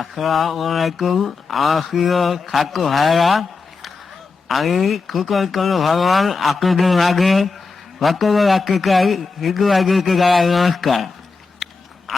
আসসালামু আলাইকুম আমার প্রিয় খাকু ভাইরা। আমি খুকন কোনো ভগবান, আপনাদের মাঝে বক্তব্য রাখতে চাই, হিন্দু আগে জানাই নমস্কার।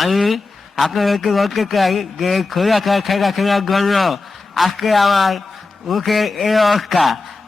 আমি আপনাদেরকে বলতে চাই যে খোলা খেলা খেলার জন্য আজকে আমার মুখে এই অবস্থা।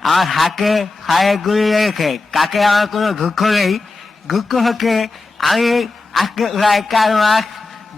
আমার হাতে হায়ে গুলি রেখে কাকে আমার কোনো দুঃখ নেই। দুঃখ হচ্ছে আমি আজকে প্রায় চার মাস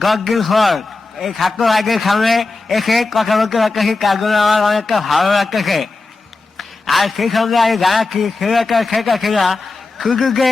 দশ দিন পর এই ছাত্র ভাইদের সামনে এসে কথা বলতে পারতেছি তার জন্য আমার অনেকটা ভালো লাগতেছে আর সেই সঙ্গে আমি জানাচ্ছি সেটা সেটা ছিল শুধু যে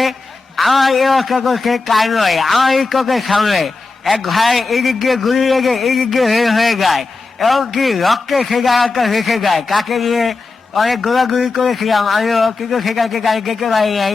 আমার এই অবস্থা করছে তাই নয় আমার এই চোখের সামনে এক ভাই এই দিক দিয়ে ঘুরে লেগে এই দিক দিয়ে হয়ে হয়ে যায়। এবং কি রক্তে সে জায়গাটা ভেসে যায় তাকে নিয়ে অনেক ঘোরাঘুরি করেছিলাম আমিও কিন্তু সেটাকে গাড়ি যেতে পারি নাই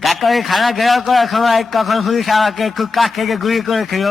ডাক্তারের খানা ঘেরাও করার সময় তখন পুলিশ আমাকে খুব কাছ থেকে গুলি করেছিল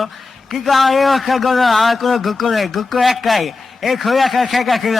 কিন্তু এই জন্য আমার কোনো দুঃখ নেই দুঃখ একটাই এই খোলা শেখা ছিল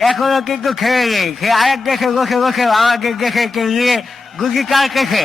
এখনও কিন্তু খেয়ে নেই সে আরেক দেশে বসে বসে আমাদের দেশে নিয়ে গুলি কার কেছে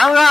আমরা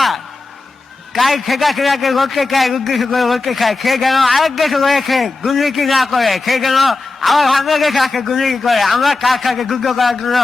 কাই শেখা শেখাকে বলতে চাই উদ্দেশ্য করে বলতে চাই সে যেন আরেক দেশে রয়েছে দুর্নীতি না করে সে যেন আমার বাংলাদেশ আছে দুর্নীতি করে আমরা কার সাথে যুদ্ধ করার জন্য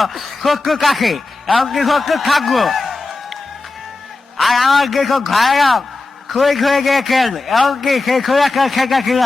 শত্রু কাছে এমনকি শত্রু থাকব আর আমার যেসব ভাইরা খুঁড়ে খুঁড়ে গিয়েছেন এমনকি সেই খোলা শেখা ছিল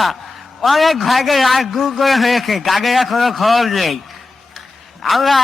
অনেক ভাইকে রাত দূর করে হয়েছে তাদের কোনো খবর নেই। আমরা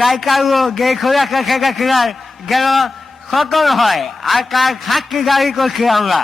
কাই কারও যে খোলা শেখা ছিলার যেন সকল হয়, আর কার সাক্ষী দাবি করছি আমরা।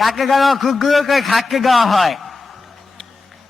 কাকে যেন খুব দূর করে সাক্ষী দেওয়া হয়।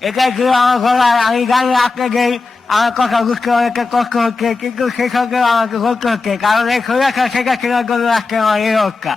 এটাই ছিল আমার গলায় আমি আঁকতে গেই আমার কথা বুঝতে অনেকটা কষ্ট হচ্ছে, কিন্তু সেই সঙ্গে আমাকে বলতে হচ্ছে, কারণ এই খোলাখা শেখা শেখার জন্য আজকে আমার এই অবস্থা।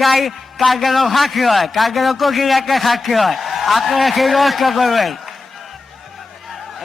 চাই কার যেন ফাঁকি হয় কার যেন কঠিন একটা সাক্ষী হয়। আপনারা সেই ব্যবস্থা করবেন।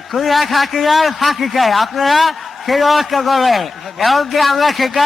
খুলনা সাক্ষীরা ফাঁকি চাই আপনারা সেই ব্যবস্থা করবেন। এমনকি আমরা সেটা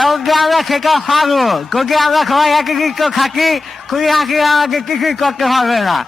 এমনকি আমরা সেটা পাবো যদি আমরা সবাই কিছু থাকি খুলি হাসি আমাদের কিছুই করতে পারবে না।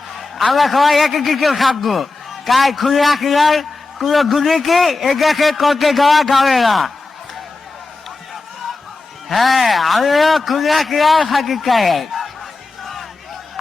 আমরা সবাই কিছু থাকব তাই খুলি হাসিরার কোনো এ দেশে করতে দেওয়া যাবে না? হ্যাঁ আমিও খুলি হাসিরার ফাঁকি চাই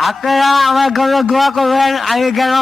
আপনারা আমার জন্য দোয়া করবেন, আমি যেন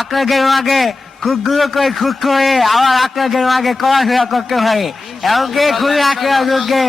আপনাদের মাঝে খুবগুলো করে, খুব করে আবার আপনাদের মাঝে পড়াশোনা করতে পারি। এমনকি খুবই আঁকড়া লোককে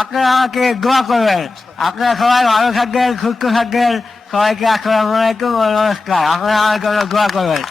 আপনারা আমাকে দোয়া করবেন। আপনারা সবাই ভালো থাকবেন, সুস্থ থাকবেন। সবাইকে আসসালামু আলাইকুম ও নমস্কার। আপনারা আমার জন্য দোয়া করবেন।